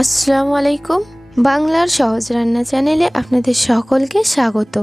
আসসালামু আলাইকুম বাংলার সহজ রান্না চ্যানেলে আপনাদের সকলকে স্বাগত।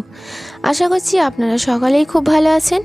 আশা করছি আপনারা সকালেই খুব ভালো আছেন।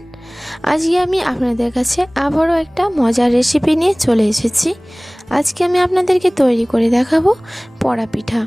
আজকে আমি আপনাদের কাছে আবারও একটা মজার রেসিপি নিয়ে চলে এসেছি। আজকে আমি আপনাদেরকে তৈরি করে দেখাবো পড়া পিঠা।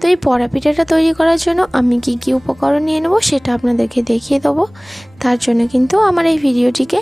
তো এই পড়া পিঠাটা তৈরি করার জন্য আমি কি কি উপকরণ নিয়ে নেব সেটা আপনাদেরকে দেখিয়ে দেবো। তার জন্য কিন্তু আমার এই ভিডিওটিকে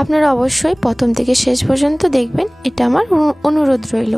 আপনারা অবশ্যই প্রথম থেকে শেষ পর্যন্ত দেখবেন। এটা আমার অনুরোধ রইল।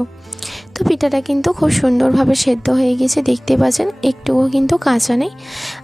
তো পিঠাটা কিন্তু খুব সুন্দরভাবে সেদ্ধ হয়ে গেছে, দেখতে পাচ্ছেন? একটুও কিন্তু কাঁচা নেই।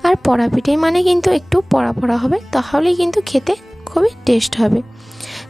আর পড়া পিঠে মানে কিন্তু একটু পড়া পড়া হবে, তাহলেই কিন্তু খেতে খুবই টেস্ট হবে।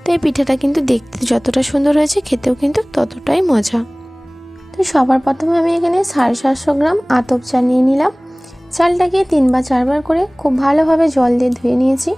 তো এই পিঠাটা কিন্তু দেখতে যতটা সুন্দর হয়েছে, খেতেও কিন্তু ততটাই মজা। তো সবার প্রথমে আমি এখানে সাড়ে সাতশো গ্রাম আতপ চাল নিয়ে নিলাম। চালটাকে তিন বা চারবার করে খুব ভালোভাবে জল দিয়ে ধুয়ে নিয়েছি।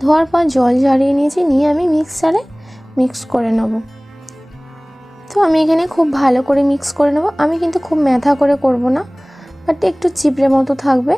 ধোয়ার পর জল ঝরিয়ে নিয়েছি, নিয়ে আমি মিক্সারে মিক্স করে নেব। তো আমি এখানে খুব ভালো করে মিক্স করে নেব। আমি কিন্তু খুব ম্যাথা করে করব না বাট একটু চিপড়ে মতো থাকবে।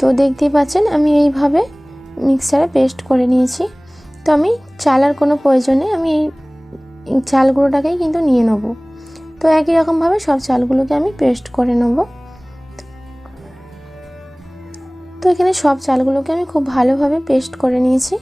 তো দেখতেই পাচ্ছেন, আমি এইভাবে মিক্সারে পেস্ট করে নিয়েছি। তো আমি চালার কোনো প্রয়োজনে আমি এই চালগুলোটাকেই কিন্তু নিয়ে নেব। তো একই রকমভাবে সব চালগুলোকে আমি পেস্ট করে নেব। তো এখানে সব চালগুলোকে আমি খুব ভালোভাবে পেস্ট করে নিয়েছি।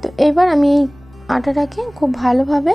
তো এবার আমি এই আটাটাকে খুব ভালোভাবে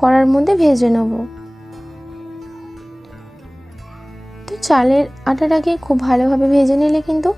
কড়ার মধ্যে ভেজে নেব। তো চালের আটাটাকে খুব ভালোভাবে ভেজে নিলে কিন্তু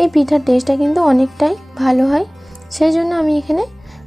এই পিঠার টেস্টটা কিন্তু অনেকটাই ভালো হয়। সেই জন্য আমি এখানে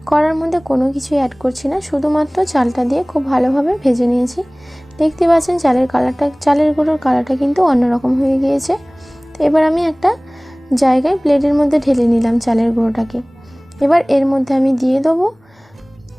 কড়ার মধ্যে কোনো কিছু অ্যাড করছি না, শুধুমাত্র চালটা দিয়ে খুব ভালোভাবে ভেজে নিয়েছি। দেখতে পাচ্ছেন চালের কালারটা চালের গুঁড়োর কালারটা কিন্তু অন্যরকম হয়ে গিয়েছে। তো এবার আমি একটা জায়গায় প্লেটের মধ্যে ঢেলে নিলাম চালের গুঁড়োটাকে। এবার এর মধ্যে আমি দিয়ে দেবো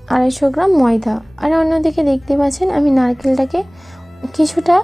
আড়াইশো গ্রাম ময়দা। আর অন্যদিকে দেখতে পাচ্ছেন, আমি নারকেলটাকে কিছুটা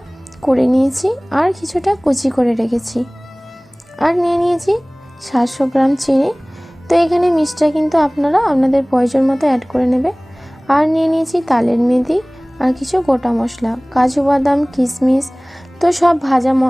করে নিয়েছি আর কিছুটা কুচি করে রেখেছি। আর নিয়ে নিয়েছি সাতশো গ্রাম চিনি। তো এখানে মিষ্টিটা কিন্তু আপনারা আপনাদের প্রয়োজন মতো অ্যাড করে নেবে আর নিয়ে নিয়েছি তালের মেদি আর কিছু গোটা মশলা, কাজু বাদাম, কিশমিশ। তো সব ভাজা ম,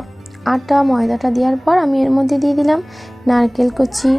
আটা, ময়দাটা দেওয়ার পর আমি এর মধ্যে দিয়ে দিলাম নারকেল কুচি,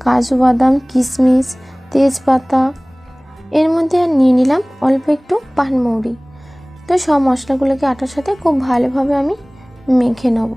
কাজু বাদাম, কিশমিশ, তেজপাতা এর মধ্যে নিয়ে নিলাম অল্প একটু পানমৌরি তো সব মশলাগুলোকে আটার সাথে খুব ভালোভাবে আমি মেখে নেব।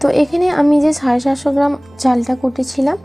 তো এখানে আমি যে সাড়ে সাতশো গ্রাম চালটা কুটেছিলাম,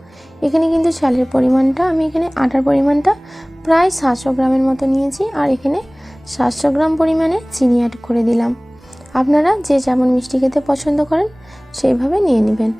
এখানে কিন্তু চালের পরিমাণটা, আমি এখানে আটার পরিমাণটা প্রায় সাতশো গ্রামের মতো নিয়েছি আর এখানে সাতশো গ্রাম পরিমাণে চিনি অ্যাড করে দিলাম। আপনারা যে যেমন মিষ্টি খেতে পছন্দ করেন, সেইভাবে নিয়ে নেবেন।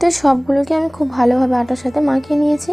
তো সবগুলোকে আমি খুব ভালোভাবে আটার সাথে মাখিয়ে নিয়েছি।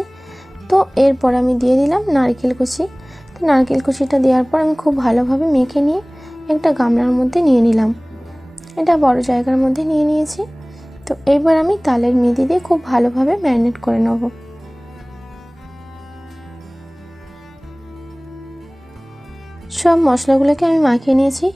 তো এরপর আমি দিয়ে দিলাম নারকেল কুচি। তো নারকেল কুচিটা দেওয়ার পর আমি খুব ভালোভাবে মেখে নিয়ে একটা গামলার মধ্যে নিয়ে নিলাম। এটা বড় জায়গার মধ্যে নিয়ে নিয়েছি। তো এবার আমি তালের মেদি দিয়ে খুব ভালোভাবে ম্যারিনেট করে নেব। সব মশলাগুলোকে আমি মাখিয়ে নিয়েছি।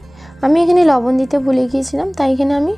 আমি এখানে লবণ দিতে ভুলে গিয়েছিলাম, তাই এখানে আমি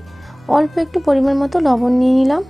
অল্প একটু পরিমাণ মতো লবণ নিয়ে নিলাম।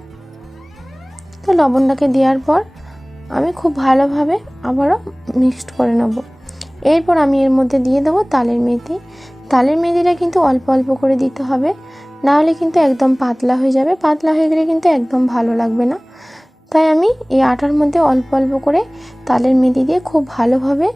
তো লবণটাকে দেওয়ার পর আমি খুব ভালোভাবে আবারও মিক্সড করে নেব। এরপর আমি এর মধ্যে দিয়ে দেবো তালের মেথি। তালের মেথিটা কিন্তু অল্প অল্প করে দিতে হবে, নাহলে কিন্তু একদম পাতলা হয়ে যাবে। পাতলা হয়ে গেলে কিন্তু একদম ভালো লাগবে না। তাই আমি এই আটার মধ্যে অল্প অল্প করে তালের মেথি দিয়ে খুব ভালোভাবে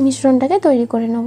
মিশ্রণটাকে তৈরি করে নেব।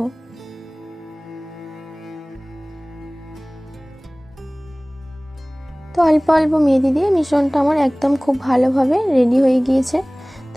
তো অল্প অল্প মেহেদি দিয়ে মিশ্রণটা আমার একদম খুব ভালোভাবে রেডি হয়ে গিয়েছে।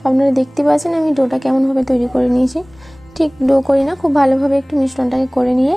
তো আপনারা দেখতে পাচ্ছেন আমি ডোটা কেমনভাবে তৈরি করে নিয়েছি। ঠিক ডো করি না, খুব ভালোভাবে একটু মিশ্রণটাকে করে নিয়ে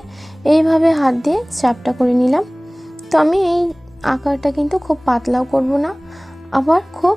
এইভাবে হাত দিয়ে চাপটা করে নিলাম। তো আমি এই আকারটা কিন্তু খুব পাতলাও করব না, আবার খুব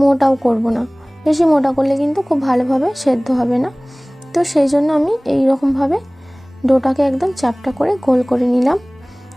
মোটাও করব না। বেশি মোটা করলে কিন্তু খুব ভালোভাবে সেদ্ধ হবে না। তো সেই জন্য আমি এই রকমভাবে ডোটাকে একদম চাপটা করে গোল করে নিলাম।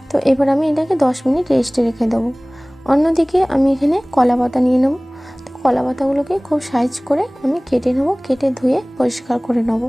তো এবার আমি এটাকে দশ মিনিট রেস্টে রেখে দেবো। অন্যদিকে আমি এখানে কলা পাতা নিয়ে নেব। কলা পাতাগুলোকে খুব সাইজ করে আমি কেটে নেব, কেটে ধুয়ে পরিষ্কার করে নেব।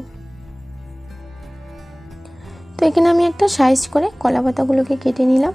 তো এখানে আমি একটা সাইজ করে কলা পাতাগুলোকে কেটে নিলাম।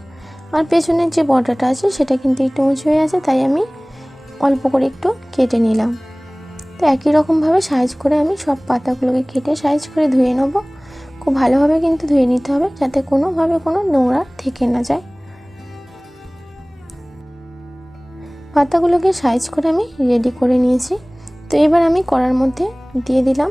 আর পেছনের যে বর্ডারটা আছে সেটা কিন্তু একটু উঁচু হয়ে আছে, তাই আমি অল্প করে একটু কেটে নিলাম। তো একই রকমভাবে সাইজ করে আমি সব পাতাগুলোকে কেটে সাইজ করে ধুয়ে নেব। খুব ভালোভাবে কিন্তু ধুয়ে নিতে হবে যাতে কোনোভাবে কোনো নোংরা থেকে না যায়। পাতাগুলোকে সাইজ করে আমি রেডি করে নিয়েছি। তো এবার আমি কড়ার মধ্যে দিয়ে দিলাম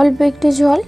অল্প একটু জল।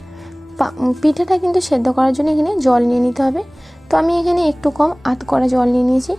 পিঠাটা কিন্তু সেদ্ধ করার জন্য এখানে জল নিয়ে নিতে হবে। তো আমি এখানে একটু কম আধ করা জল নিয়ে নিয়েছি।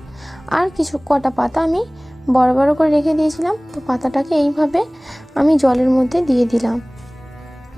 আর কিছু কটা পাতা আমি বড় বড় করে রেখে দিয়েছিলাম। তো পাতাটাকে এইভাবে আমি জলের মধ্যে দিয়ে দিলাম।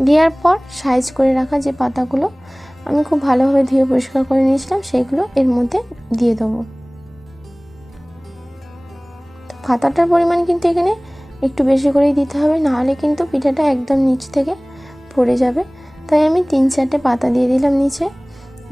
দেওয়ার পর সাইজ করে রাখা যে পাতাগুলো আমি খুব ভালোভাবে ধুয়ে পরিষ্কার করে নিয়েছিলাম, সেগুলো এর মধ্যে দিয়ে দেবো। তো পাতাটার পরিমাণ কিন্তু এখানে একটু বেশি করেই দিতে হবে, নাহলে কিন্তু পিঠাটা একদম নিচ থেকে পড়ে যাবে। তাই আমি তিন চারটে পাতা দিয়ে দিলাম নিচে।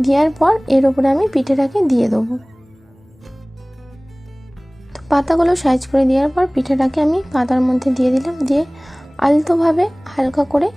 দেওয়ার পর এর উপরে আমি পিঠেটাকে দিয়ে দেবো। তো পাতাগুলো সাইজ করে দেওয়ার পর পিঠেটাকে আমি পাতার মধ্যে দিয়ে দিলাম, দিয়ে আলতোভাবে হালকা করে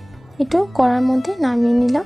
একটু কড়ার মধ্যে নামিয়ে নিলাম।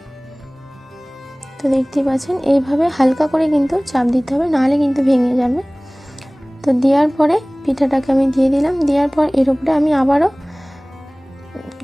তো দেখতেই পাচ্ছেন, এইভাবে হালকা করে কিন্তু চাপ দিতে হবে, নাহলে কিন্তু ভেঙে যাবে। তো দেওয়ার পরে পিঠাটাকে আমি দিয়ে দিলাম। দেওয়ার পর এর উপরে আমি আবারও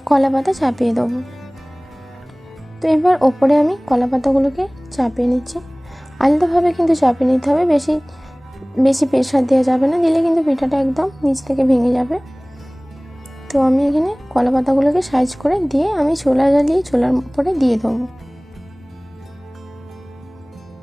কলা পাতা চাপিয়ে দেবো। তো এবার ওপরে আমি কলা পাতাগুলোকে চাপিয়ে নিচ্ছি। আলাদাভাবে কিন্তু চাপিয়ে নিতে হবে, বেশি বেশি প্রেশার দেওয়া যাবে না, দিলে কিন্তু পিঠাটা একদম নিচ থেকে ভেঙে যাবে। তো আমি এখানে কলা পাতাগুলোকে সাইজ করে দিয়ে আমি চোলা জ্বালিয়ে চোলার উপরে দিয়ে দেবো।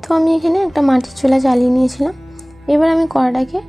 তো আমি এখানে একটা মাটির চুলা জ্বালিয়ে নিয়েছিলাম। এবার আমি কড়াটাকে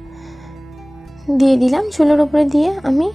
দিয়ে দিলাম চুলোর উপরে দিয়ে আমি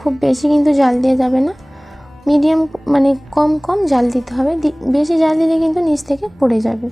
খুব বেশি কিন্তু জাল দেওয়া যাবে না। মিডিয়াম মানে কম কম জাল দিতে হবে। বেশি জাল দিলে কিন্তু নিচ থেকে পড়ে যাবে।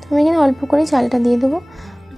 তো আমি এখানে অল্প করে চালটা দিয়ে দেবো।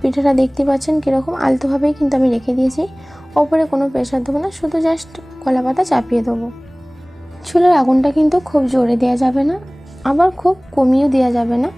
পিঠাটা দেখতে পাচ্ছেন কীরকম আলতোভাবেই কিন্তু আমি রেখে দিয়েছি। ওপরে কোনো প্রেশার দেবো না, শুধু জাস্ট কলা পাতা চাপিয়ে দেবো। চুলার আগুনটা কিন্তু খুব জোরে দেওয়া যাবে না, আবার খুব কমিয়েও দেওয়া যাবে না।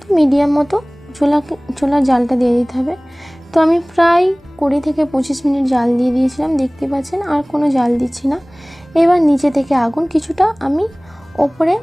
তো মিডিয়াম মতো চুলাকে চুলার জালটা দিয়ে দিতে হবে। তো আমি প্রায় কুড়ি থেকে পঁচিশ মিনিট জাল দিয়ে দিয়েছিলাম, দেখতে পাচ্ছেন, আর কোনো জাল দিচ্ছি না। এবার নিচে থেকে আগুন কিছুটা আমি ওপরে,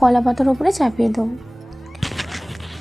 কলা পাতার ওপরে চাপিয়ে দেবো।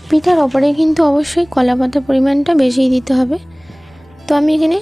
পিঠার ওপরে কিন্তু অবশ্যই কলা পাতার পরিমাণটা বেশিই দিতে হবে। তো আমি এখানে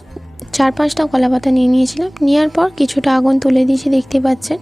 চার পাঁচটা কলা পাতা নিয়ে নিয়েছিলাম। নেওয়ার পর কিছুটা আগুন তুলে দিয়েছি, দেখতে পাচ্ছেন।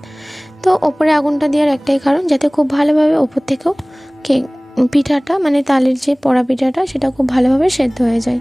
তো ওপরে আগুনটা দেওয়ার একটাই কারণ, যাতে খুব ভালোভাবে ওপর থেকেও কে পিঠাটা মানে তালের যে পড়া পিঠাটা, সেটা খুব ভালোভাবে সেদ্ধ হয়ে যায়।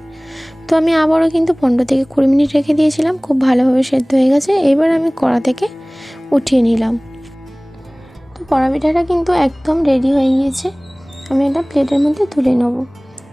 তো আমি আবারও কিন্তু পনেরো থেকে কুড়ি মিনিট রেখে দিয়েছিলাম, খুব ভালোভাবে সেদ্ধ হয়ে গেছে। এবার আমি কড়া থেকে উঠিয়ে নিলাম। তো পড়া পিঠাটা কিন্তু একদম রেডি হয়ে গিয়েছে। আমি এটা প্লেটের মধ্যে তুলে নেব।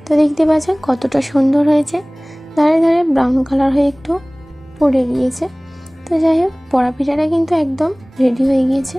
তো দেখতে পাচ্ছেন কতটা সুন্দর হয়েছে। ধারে ধারে ব্রাউন কালার হয়ে একটু পড়ে গিয়েছে। তো যাই হোক পড়া পিঠাটা কিন্তু একদম রেডি হয়ে গিয়েছে।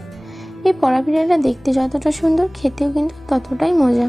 এই পড়া পিঠাটা দেখতে যতটা সুন্দর, খেতেও কিন্তু ততটাই মজা।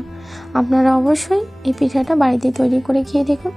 আপনারা অবশ্যই এই পিঠাটা বাড়িতে তৈরি করে খেয়ে দেখুন।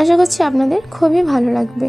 আশা করছি আপনাদের খুবই ভালো লাগবে।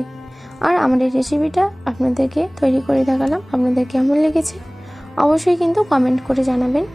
আর আমার এই রেসিপিটা আপনাদেরকে তৈরি করে দেখালাম, আপনাদের কেমন লেগেছে অবশ্যই কিন্তু কমেন্ট করে জানাবেন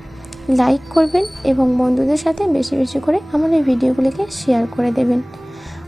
লাইক করবেন এবং বন্ধুদের সাথে বেশি বেশি করে আমার এই ভিডিওগুলিকে শেয়ার করে দেবেন।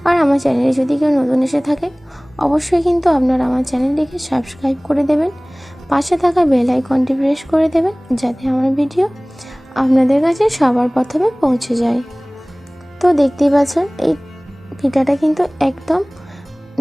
আর আমার চ্যানেলে যদি কেউ নতুন এসে থাকে অবশ্যই কিন্তু আপনারা আমার চ্যানেলটিকে সাবস্ক্রাইব করে দেবেন, পাশে থাকা বেল আইকনটি প্রেস করে দেবেন যাতে আমার ভিডিও আপনাদের কাছে সবার প্রথমে পৌঁছে যায়। তো দেখতেই পাচ্ছেন, এই পিঠাটা কিন্তু একদম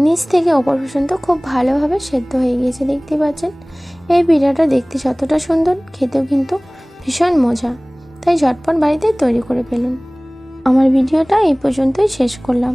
নিচ থেকে ওপর পর্যন্ত খুব ভালোভাবে সেদ্ধ হয়ে গিয়েছে দেখতে পাচ্ছেন। এই পিঠাটা দেখতে যতটা সুন্দর, খেতেও কিন্তু ভীষণ মজা। তাই ঝটপট বাড়িতে তৈরি করে ফেলুন। আমার ভিডিওটা এই পর্যন্তই শেষ করলাম।